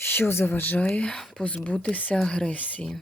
Що заважає позбутися агресії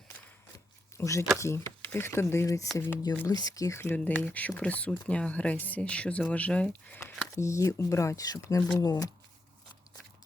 у житті? Тих, хто дивиться відео, близьких людей, якщо присутня агресія, що заважає її убрати, щоб не було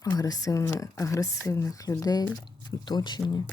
агресивних, агресивних людей, оточення,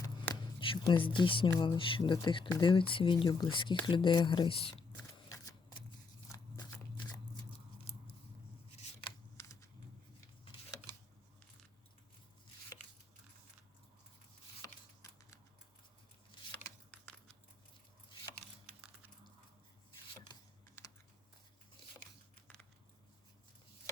щоб не здійснювали щодо тих, хто дивиться відео, близьких людей агресію.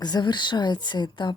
Так, завершається етап,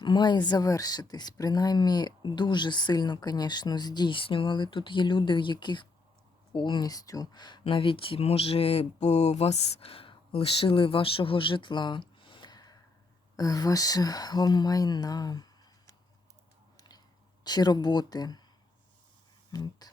має завершитись. Принаймні, дуже сильно, звісно, здійснювали. Тут є люди, в яких повністю навіть, може, бо вас лишили вашого житла, е, вашого майна чи роботи. От.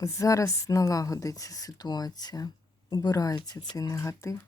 Зараз налагодиться ситуація, убирається цей негатив.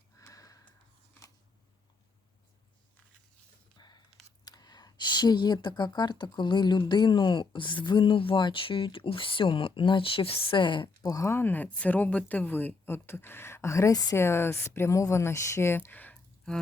Ще є така карта, коли людину звинувачують у всьому, наче все погане, це робите ви. От агресія спрямована ще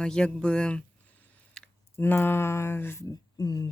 якби на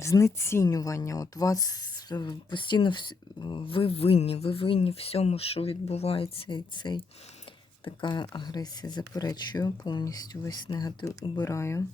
знецінювання. От вас е, постійно ви винні, ви винні всьому, що відбувається, і цей така агресія заперечую повністю весь негатив убираю.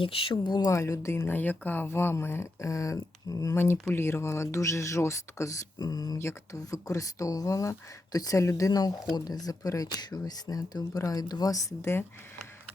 Якщо була людина, яка вами е, маніпулювала дуже жорстко, як то використовувала, то ця людина уходить, заперечую весь негатив, вбираю. До вас йде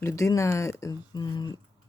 людина е,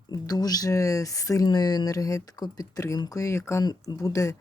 дуже сильною енергетикою, підтримкою, яка буде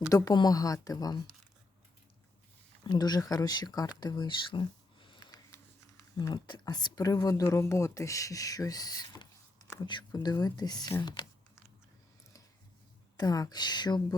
допомагати вам. Дуже хороші карти вийшли. От. А з приводу роботи ще щось хочу подивитися. Так, щоб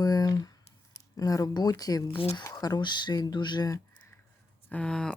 на роботі був хороший дуже е,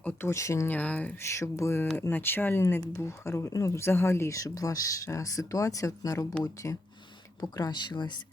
оточення, щоб начальник був хороший. Ну, взагалі, щоб ваша ситуація от на роботі покращилась.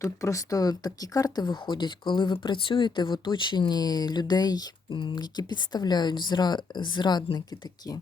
Тут просто такі карти виходять, коли ви працюєте в оточенні людей, які підставляють зра- зрадники такі.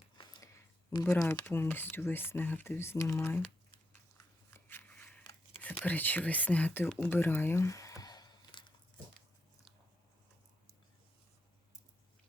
Вбираю повністю весь негатив, знімаю. Заперечу весь негатив, убираю.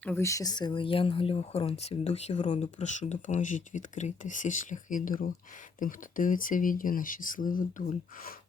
Вищі сили, янголів охоронців, духів роду, прошу, допоможіть відкрити всі шляхи і дороги. Тим, хто дивиться відео на щасливу долю.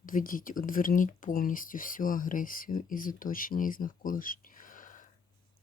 Одведіть, одверніть повністю всю агресію із оточення, із навколишнього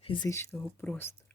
фізичного простору.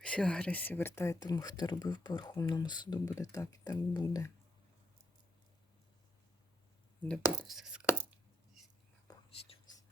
Всю агресію вертає тому, хто робив по Верховному суду, буде так і так буде. Де буде все сказано. Повністю все.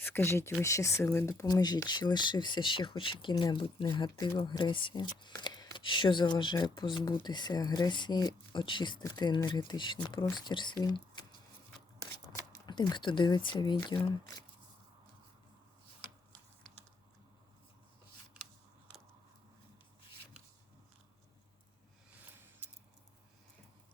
Скажіть вищі сили, допоможіть, чи лишився ще хоч який-небудь негатив, агресія, що заважає позбутися агресії, очистити енергетичний простір свій. Тим, хто дивиться відео.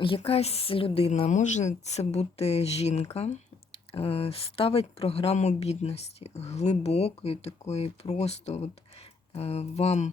Якась людина, може це бути жінка, ставить програму бідності глибокої, такої просто от, е, вам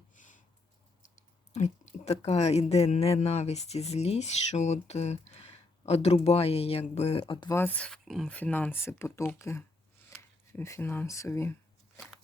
така іде ненависть і злість, що от е, одрубає якби від вас фінанси, потоки фінансові.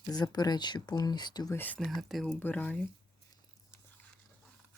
Заперечую повністю весь негатив убираю.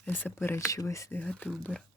Заперечую весь негатив убираю.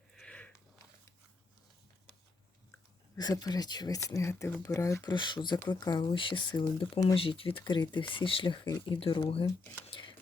Заперечую весь негатив убираю. Прошу, закликаю вищі сили, допоможіть відкрити всі шляхи і дороги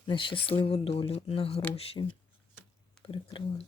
на щасливу долю, на гроші. Перекриваю.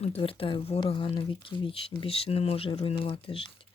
Відвертаю ворога на віки вічні. Більше не може руйнувати життя.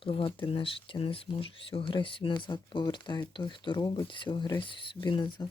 Впливати на життя не зможу. Всю агресію назад повертаю. Той, хто робить, всю агресію собі назад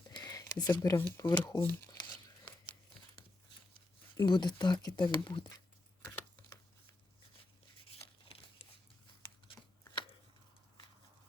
і забираю поверхом. Буде так і так буде.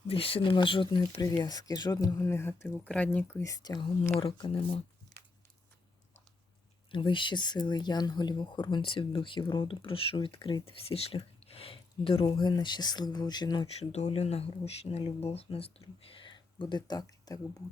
Більше нема жодної прив'язки, жодного негативу, крадніку і стягу, морока нема. Вищі сили, янголів, охоронців, духів роду, прошу відкрити всі шляхи дороги на щасливу жіночу долю, на гроші, на любов, на здоров'я. Буде так і так буде.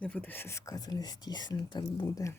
Не буде все сказане, здійснено, так буде.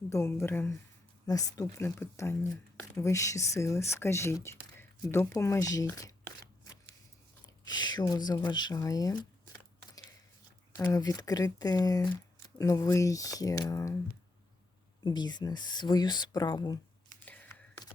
Добре. Наступне питання. Вищі сили, скажіть, допоможіть, що заважає е, відкрити новий е, бізнес, свою справу.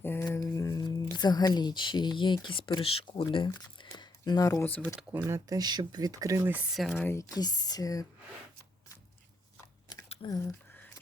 Е, Взагалі, чи є якісь перешкоди на розвитку, на те, щоб відкрилися якісь.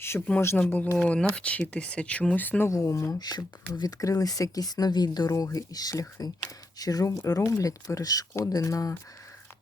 Щоб можна було навчитися чомусь новому, щоб відкрилися якісь нові дороги і шляхи, що роблять перешкоди на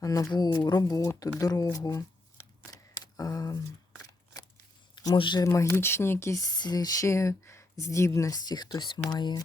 нову роботу, дорогу. Може, магічні якісь ще здібності хтось має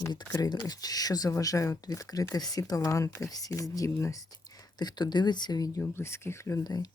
відкрити. Що заважає от відкрити всі таланти, всі здібності. Тих, хто дивиться відео близьких людей.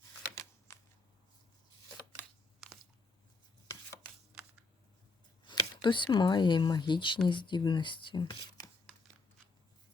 Хтось має магічні здібності.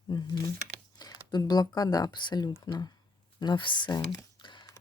Угу. Тут блокада абсолютно на все.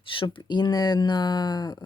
Щоб і не на, е,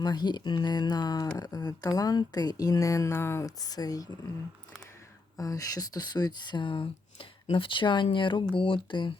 магі... не на е, таланти, і не на цей, е, що стосується навчання, роботи.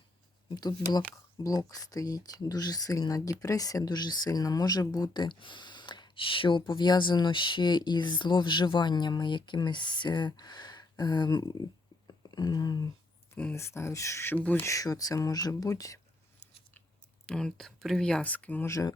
Тут блок, блок стоїть дуже сильна. Депресія дуже сильна. Може бути що пов'язано ще із зловживаннями, якимись, е, е, не знаю, що будь-що це може бути. От, прив'язки, може,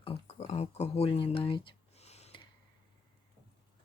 алкогольні навіть.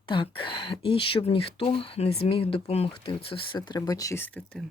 Так, і щоб ніхто не зміг допомогти. Це все треба чистити.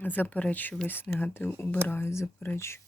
Заперечую весь негатив, убираю, заперечую.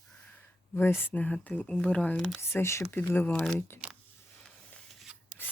Весь негатив убираю. Все, що підливають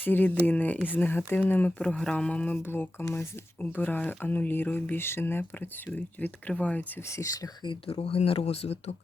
рідини із негативними програмами, блоками убираю, анулірую, більше не працюють. Відкриваються всі шляхи і дороги на розвиток,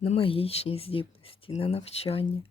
на магічні здібності, на навчання,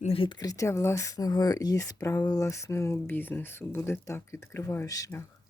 на відкриття власного її справи, власного бізнесу. Буде так, відкриваю шлях.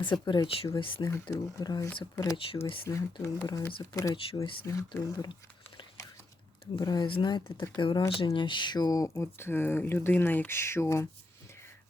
Заперечую весь негатив убираю, заперечую весь негатив убираю, заперечую весь негатив убираю. Обираю, знаєте, таке враження, що от е, людина, якщо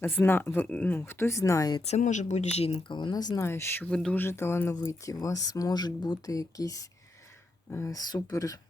зна... ну, хтось знає, це може бути жінка, вона знає, що ви дуже талановиті, у вас можуть бути якісь е, супер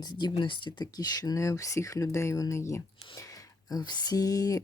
здібності такі, що не у всіх людей вони є. Е, Всі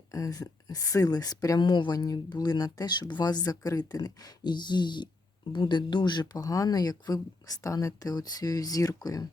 сили спрямовані були на те, щоб вас закрити. Їй буде дуже погано, як ви станете оцією зіркою.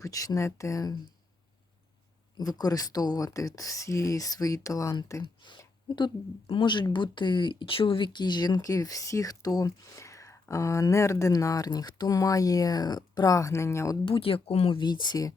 Почнете використовувати всі свої таланти. Ну, Тут можуть бути і чоловіки, і жінки, всі, хто неординарні, хто має прагнення от будь-якому віці е,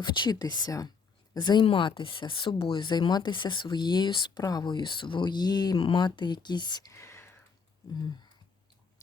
вчитися, займатися собою, займатися своєю справою, свої, мати якісь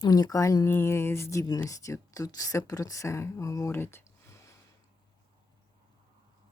унікальні здібності. Тут все про це говорять.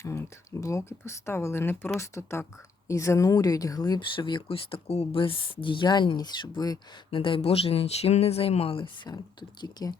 От, блоки поставили не просто так і занурюють глибше в якусь таку бездіяльність, щоб ви, не дай Боже, нічим не займалися. Тут тільки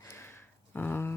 а,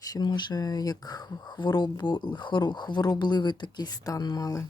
ще, може, як хворобу, хворобливий такий стан мали.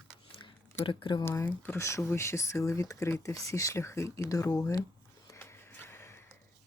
Перекриваю. Прошу вищі сили відкрити всі шляхи і дороги.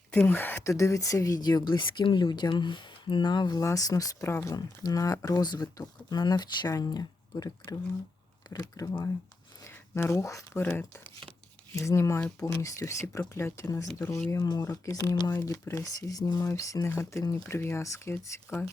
Тим, хто дивиться відео, близьким людям на власну справу, на розвиток, на навчання. Перекриваю, перекриваю. На рух вперед. Знімаю повністю всі прокляття на здоров'я, мороки, знімаю депресії, знімаю всі негативні прив'язки, відсікаю.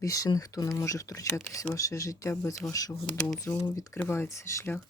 Більше ніхто не може втручатись в ваше життя без вашого дозволу. Відкривається шлях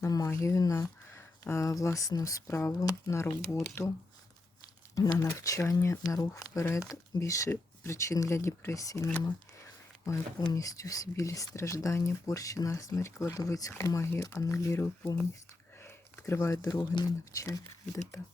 на магію, на е, власну справу, на роботу, на навчання, на рух вперед. Більше причин для депресії немає. Маю повністю всі білі страждання, порчі на смерть, кладовицьку магію анулірую повністю. Відкриваю дороги на навчання. Буде так.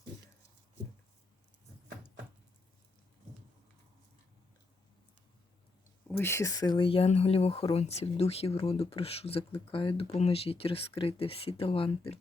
Вищі сили, янголів, охоронців, духів роду, прошу, закликаю, допоможіть розкрити всі таланти,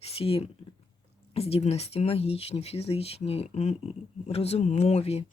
всі здібності магічні, фізичні, розумові.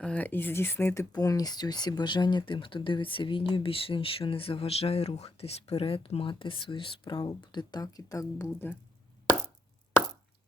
Е, І здійснити повністю усі бажання тим, хто дивиться відео, більше нічого не заважає рухатись вперед, мати свою справу. Буде так і так буде.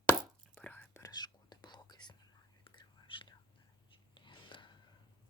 Обираю перешкоди, блоки знімаю, відкриваю шлях.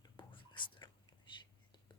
Любов здоров'я, щастя.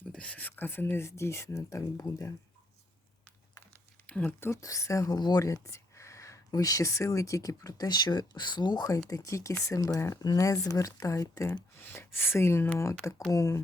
Буде все сказане, здійснено, так буде. От тут все говорять вищі сили тільки про те, що слухайте тільки себе, не звертайте сильно таку,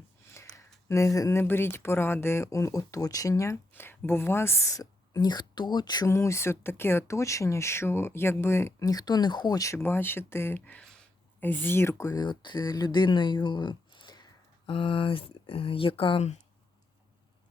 не, не беріть поради у оточення, бо вас ніхто чомусь от таке оточення, що якби ніхто не хоче бачити зіркою, от е, людиною, а, е, яка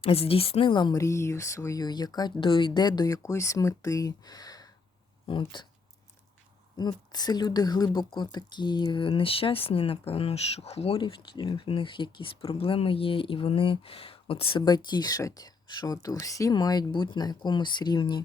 здійснила мрію свою, яка дойде до якоїсь мети. От. Ну, це люди глибоко такі нещасні, напевно, що хворі, в- них якісь проблеми є, і вони от себе тішать, що от всі мають бути на якомусь рівні.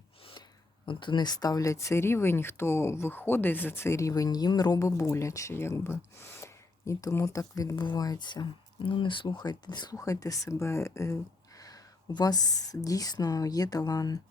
От вони ставлять цей рівень, хто виходить за цей рівень, їм робить боляче, якби. І тому так відбувається. Ну, не слухайте, слухайте себе. Е, У вас дійсно є талант,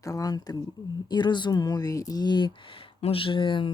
таланти і розумові, і може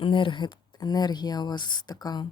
енерги, енергія у вас така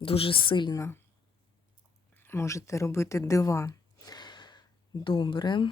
дуже сильна. Можете робити дива. Добре.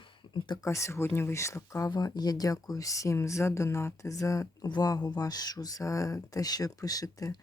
Така сьогодні вийшла кава. Я дякую всім за донати, за увагу вашу, за те, що пишете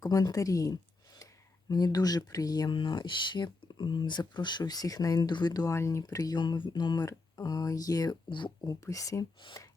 коментарі. Мені дуже приємно. Ще запрошую всіх на індивідуальні прийоми. Номер є в описі.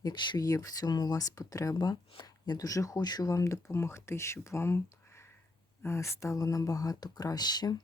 Якщо є в цьому у вас потреба, я дуже хочу вам допомогти, щоб вам е, стало набагато краще.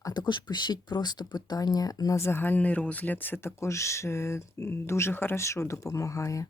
А також пишіть просто питання на загальний розгляд. Це також е, дуже хорошо допомагає.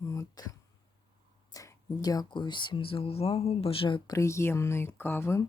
От. Дякую всім за увагу. Бажаю приємної кави,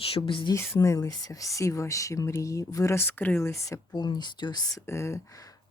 щоб здійснилися всі ваші мрії, ви розкрилися повністю, е,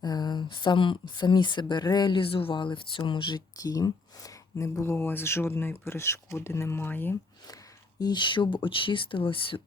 е, сам, самі себе реалізували в цьому житті. Не було у вас жодної перешкоди, немає. І щоб очистилось е,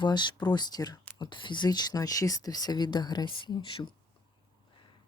ваш простір, от фізично очистився від агресії, щоб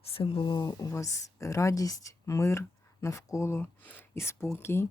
все було у вас радість, мир навколо і спокій,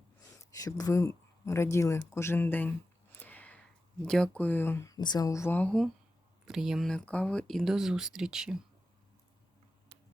щоб ви раділи кожен день. Дякую за увагу, приємної кави і до зустрічі!